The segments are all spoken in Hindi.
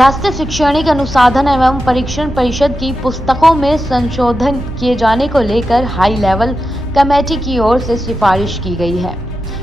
राष्ट्रीय शैक्षणिक अनुसाधन एवं परीक्षण परिषद की पुस्तकों में संशोधन किए जाने को लेकर हाई लेवल कमेटी की ओर से सिफारिश की गई है।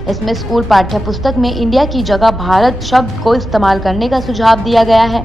इसमें स्कूल पाठ्य पुस्तक में इंडिया की जगह भारत शब्द को इस्तेमाल करने का सुझाव दिया गया है।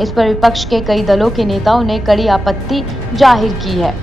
इस पर विपक्ष के कई दलों के नेताओं ने कड़ी आपत्ति ज़ाहिर की है।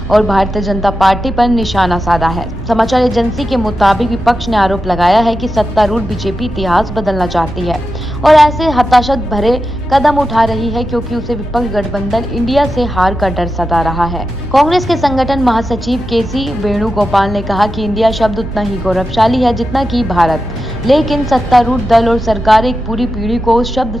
और भारतीय जनता पार्टी पर निशाना साधा है। समाचार एजेंसी के मुताबिक विपक्ष ने आरोप लगाया है कि सत्तारूढ़ बीजेपी इतिहास बदलना चाहती है और ऐसे हताशत भरे कदम उठा रही है क्योंकि उसे विपक्ष गठबंधन इंडिया से हार का डर सता रहा है। कांग्रेस के संगठन महासचिव के सी वेणुगोपाल ने कहा कि इंडिया शब्द उतना ही गौरवशाली है जितना कि भारत। लेकिन सत्तारूढ़ दल और सरकार एक पूरी पीढ़ी को उस शब्द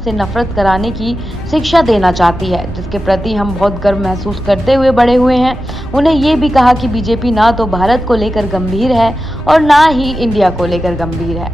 से नफरत कराने की शिक्षा देना चाहती है, जिसके प्रति हम बहुत गर्व महसूस करते हुए बड़े हुए हैं। उन्हें ये भी कहा कि बीजेपी ना तो भारत को लेकर गंभीर है और ना ही इंडिया को लेकर गंभीर है।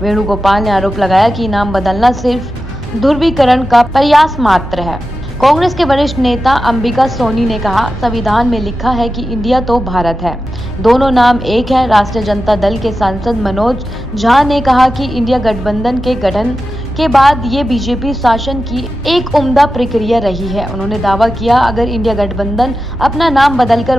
वेणुगोपाल ने आरोप लगाया कि नाम बदलना सिर्फ़ ध्रुवीकरण का प्रयास मात्र है। कांग्रेस के वरिष्ठ नेता अंबिका सोनी ने कहा, संविधान में लिखा है कि इंडिया तो भारत है। दोनों नाम एक है, राष्ट्रीय जनता दल के सांसद मनोज झा ने कहा कि इंडिया गठबंधन के गठन के बाद ये बीजेपी शासन की एक उम्दा प्रक्रिया रही है। उन्होंने दावा किया, अगर इंडिया गठबंधन अपना नाम बदलकर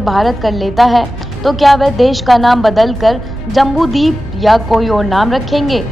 भारत कर लेता है तो क्या वह देश का नाम बदलकर जम्बूदीप या कोई और नाम रखेंगे?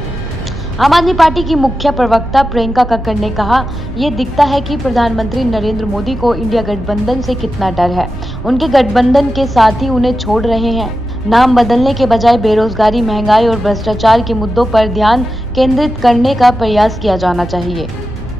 आम आदमी पार्टी की मुख्य प्रवक्ता प्रियंका कक्कड़ ने कहा, ये दिखता है कि प्रधानमंत्री नरेंद्र मोदी को इंडिया गठबंधन से कितना डर है। उनके गठबंधन के साथ ही उन्हें छोड़ रहे हैं। नाम बदलने के बजाय बेरोजगारी, महँगाई और भ्रष्टाचार के मुद्दों पर ध्यान केंद्रित करने का प्रयास किया जाना चाहिए।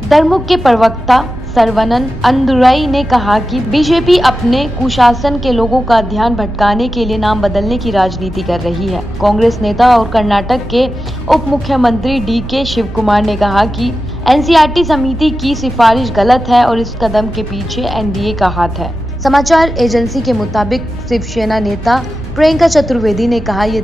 दरमुख के प्रवक्ता सरवनन अंदुराई ने कहा कि बीजेपी अपने कुशासन के लोगों का ध्यान भटकाने के लिए नाम बदलने की राजनीति कर रही है। कांग्रेस नेता और कर्नाटक के उप मुख्यमंत्री डी के शिव कुमार ने कहा कि एनसीआरटी समिति की सिफारिश गलत है और इस कदम के पीछे एनडीए का हाथ है। समाचार एजेंसी के मुताबिक शिवसेना नेता प्रियंका चतुर्वेदी ने कहा यह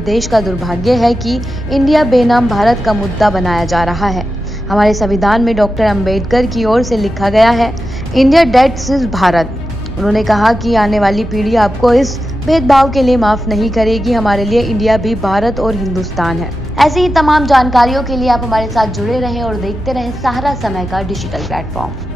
देश का दुर्भाग्य है कि इंडिया बेनाम भारत का मुद्दा बनाया जा रहा है। हमारे संविधान में डॉक्टर अंबेडकर की ओर से लिखा गया है, इंडिया डेट इज़ भारत। उन्होंने कहा कि आने वाली पीढ़ी आपको इस भेदभाव के लिए माफ़ नहीं करेगी। हमारे लिए इंडिया भी भारत और हिंदुस्तान है। ऐसी ही तमाम जानकारियों के लिए आप हमारे साथ जुड़े रहें और देखते रहें सहारा समय का डिजिटल प्लेटफॉर्म।